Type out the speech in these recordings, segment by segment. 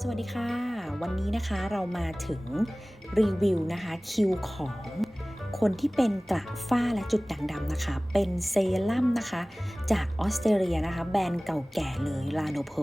สวัสดีค่ะ วันนี้นะคะเรามาถึงรีวิวนะคะคิวของคนที่เป็นกระฝ้าและจุดด่างดำนะคะ เป็นเซรั่มนะคะ จากออสเตรเลียนะคะ แบรนด์เก่าแก่เลยลาโนโพ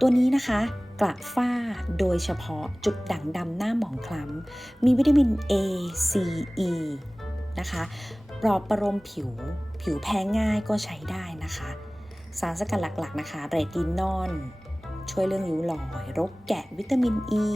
ตัวนี้นะคะกระฝ้าโดยเฉพาะจุดด่างดำหน้าหมองคล้ำมีวิตามิน A C E นะคะปลอบประโลมผิว ผิวแพ้ง่ายก็ใช้ได้นะคะ สารสกัดหลักๆนะคะ เรตินอล ช่วยเรื่องริ้วรอยรกแกะวิตามินอ e, ี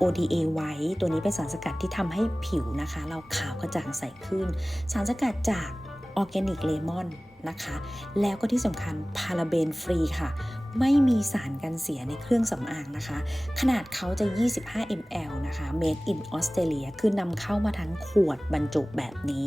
ODA ไว้ตัวนี้เป็นสารสกัดที่ทำให้ผิวนะคะ เราขาวกระจ่างใสขึ้น สารสกัดจากออร์แกนิกเลมอนนะคะ แล้วก็ที่สำคัญพาราเบนฟรีค่ะ ไม่มีสารกันเสียในเครื่องสำอางนะคะ ขนาดเขาจะ 25 ml นะคะ made in Australia คือนำเข้ามาทั้งขวดบรรจุแบบนี้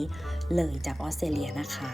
เลยจากออสเตรเลียนะคะ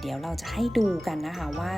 เดี๋ยวเราจะให้ดูกันนะคะว่า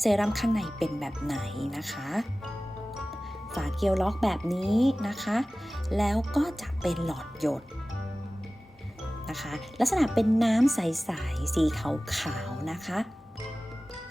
เซรั่มข้างในเป็นแบบไหนนะคะ ฝาเกลียวล็อกแบบนี้นะคะ แล้วก็จะเป็นหลอดหยดนะคะลักษณะเป็นน้ำใสๆสีขาวๆนะคะ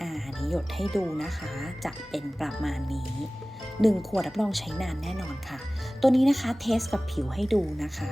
อ่านี้หยดให้ดูนะคะจะเป็นประมาณนี้ 1 ขวดรับรองใช้นานแน่นอนค่ะ ตัวนี้นะคะเทสกับผิวให้ดูนะคะ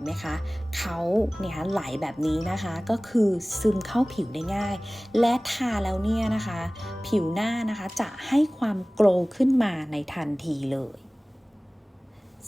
ห็นไหมคะเขาเนี่ยไหลแบบนี้นะคะก็คือซึมเข้าผิวได้ง่าย และทาแล้วเนี่ยนะคะ ผิวหน้านะคะจะให้ความโกลว์ขึ้นมาในทันทีเลย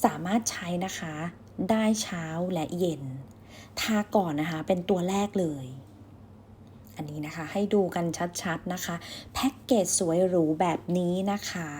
สามารถใช้นะคะได้เช้าและเย็น ทาก่อนนะคะเป็นตัวแรกเลย อันนี้นะคะให้ดูกันชัดๆนะคะ แพ็กเกจสวยหรูแบบนี้นะคะ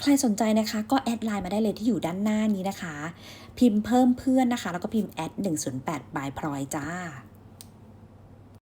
ใครสนใจนะคะก็แอดไลน์มาได้เลยที่อยู่ด้านหน้านี้นะคะ พิมพ์เพิ่มเพื่อนนะคะ แล้วก็พิมพ์แอด108บายพลอยจ้า